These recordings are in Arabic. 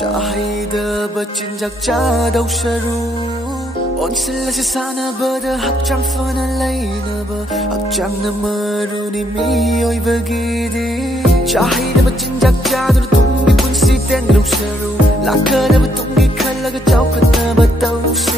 شاهدة بتشنجك جادو شروق 온슬라 세상아 버더 학장 푸는 레이나 버 학장 나머루니 미오이 버기디 자히나 버 진작 자두로 둥기 군시 땡그룹 서루 라카나 버 둥기 칼라가 짜오카나 버 따우시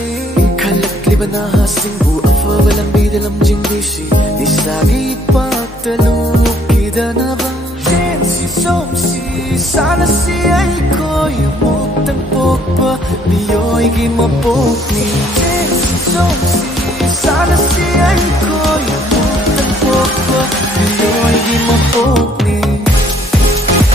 칼락 리바나 하싱부 아파 발람 비달람 징디시 니사기 빠따루 기다나 봐 댄시 솜시 사나시 아이코 Ako'y umutang pokpa Di ako'y kimapok ni Jesus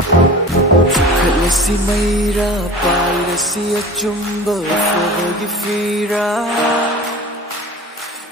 Kala si Mayra Pala si Acumba So bagi Fira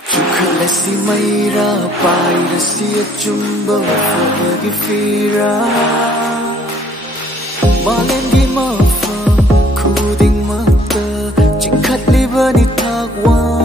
Kala si Mayra Pala si Acumba So bagi Fira di mafa Kuding mata Cikat liba ni takwa.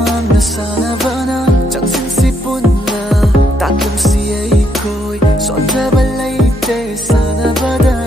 كي سنبدا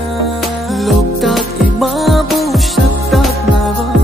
لوبتات إما بوشتات نبا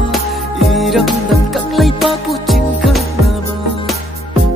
إيرم دم كم لي باكو تنكر نبا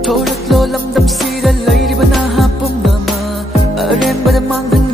تورت لو لم دم سيدا ليري بنا هابم نما أرين بدا مانغن